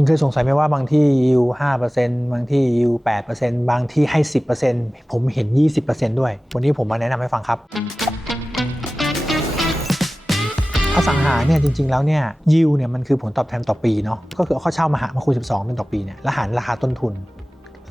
คุณเคยสงสัยไหมว่าบางที่ยิว5%บางที่ยิว8%บางที่ให้10%ผมเห็น20%ด้วย วันนี้ผมมาแนะนำให้ฟังครับ อสังหาเนี่ยจริง ๆ แล้วเนี่ยยิวเนี่ยมันคือผลตอบแทนต่อปีเนาะก็คือเอาข้อเช่ามาหามาคูณ 12 เป็นต่อปีเนี่ยแล้วหารราคาต้นทุน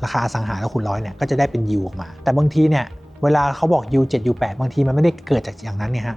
ราคาอสังหาแล้วคูณร้อยเนี่ยก็จะได้เป็นยิวออกมา แต่บางทีเนี่ยเวลาเขาบอกยิว7ยิว8บางทีมันไม่ได้เกิดจากอย่างนั้นเนี่ยฮะ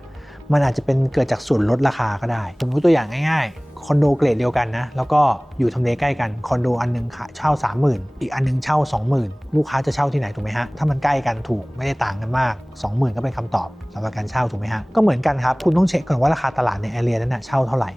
มันอาจจะเป็นเกิดจากส่วนลดราคาก็ได้ผมยกตัวอย่างง่ายๆ คอนโดเกรดเดียวกันนะ แล้วก็อยู่ทำเลใกล้กันคอนโดอันหนึงขายเช่า 30,000 อีกอันหนึงเช่า 20,000 ลูกค้าจะเช่าที่ไหนถูกไหมฮะ ถ้ามันใกล้กันถูกไม่ได้ต่างกันมาก 20,000 ก็เป็นคำตอบสำหรับการเช่าถูกไหมฮะ ก็เหมือนกันครับ คุณต้องเช็คก่อนว่าราคาตลาดในแอเรียนั้นนะเช่าเท่าไหร่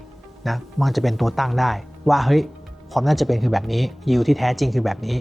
นะมันจะเป็นตัวตั้งได้ว่าเฮ้ยความน่าจะเป็นคือแบบนี้ยิวที่แท้จริงคือแบบนี้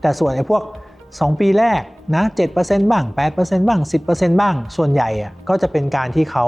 แต่ส่วนไอ้พวก 2 ปีแรกนะ7%บ้าง 8%บ้าง 10%บ้าง ส่วนใหญ่อะก็จะเป็นการที่เขา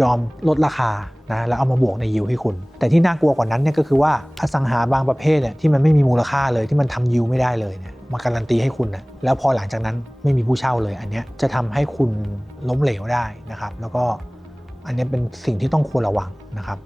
ยอมลดราคานะแล้วเอามาบวกในยิวให้คุณ แต่ที่น่ากลัวกว่านั้นเนี่ยก็คือว่าอสังหาบางประเภทเนี่ยที่มันไม่มีมูลค่าเลยที่มันทำยิวไม่ได้เลยเนี่ยมาการันตีให้คุณนะแล้วพอหลังจากนั้นไม่มีผู้เช่าเลย อันเนี้ยจะทำให้คุณล้มเหลวได้นะครับ แล้วก็อันเนี้ยเป็นสิ่งที่ต้องควรระวังนะครับ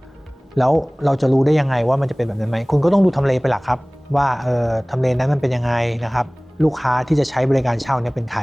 แล้วเราจะรู้ได้ยังไงว่ามันจะเป็นแบบนั้นไหมคุณก็ต้องดูทำเลเป็นหลักครับ ว่าเออทำเลนั้นมันเป็นยังไงนะครับ ลูกค้าที่จะใช้บริการเช่าเนี่ยเป็นใคร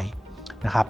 นะครับ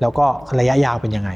แล้วก็ระยะยาวเป็นยังไง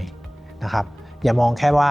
นะครับ อย่ามองแค่ว่า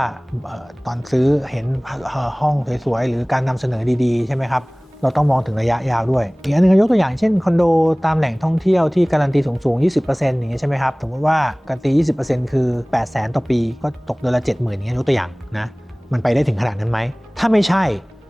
ตอนซื้อเห็นห้องสวยๆ หรือการนำเสนอดีๆ ใช่ไหมครับ เราต้องมองถึงระยะยาวด้วย อีกอันหนึงยกตัวอย่างเช่นคอนโดตามแหล่งท่องเที่ยวที่การันตีสูงๆ 20%อย่างเงี้ยใช่ไหมครับ สมมติว่าการันตี 20%คือ 8 0 0 0 0 0ต่อปีก็ตกเดือนละ 70,000อย่างเงี้ยยกตัวอย่างนะ มันไปได้ถึงขนาดนั้นไหม ถ้าไม่ใช่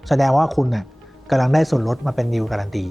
แสดงว่าคุณน่ะกำลังได้ส่วนลดมาเป็นนิวการันตี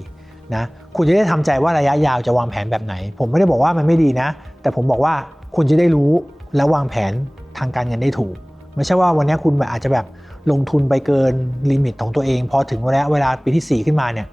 นะ คุณจะได้ทำใจว่าระยะยาวจะวางแผนแบบไหน ผมไม่ได้บอกว่ามันไม่ดีนะ แต่ผมบอกว่าคุณจะได้รู้และวางแผน ทางการเงินได้ถูก ไม่ใช่ว่าวันนี้คุณแบบอาจจะแบบลงทุนไปเกินลิมิตของตัวเอง พอถึงเวลาเวลาปีที่ 4 ขึ้นมาเนี่ย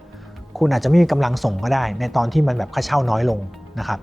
คุณอาจจะไม่มีกำลังส่งก็ได้ ในตอนที่มันแบบค่าเช่าน้อยลงนะครับ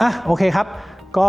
อะโอเคครับ ก็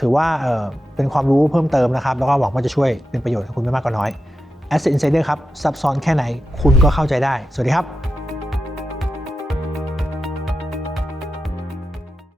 ถือว่าเออเป็นความรู้เพิ่มเติมนะครับ แล้วก็หวังว่าจะช่วยเป็นประโยชน์กับคุณไม่มากก็น้อย Asset Insider ครับซับซ้อนแค่ไหนคุณก็เข้าใจได้ สวัสดีครับ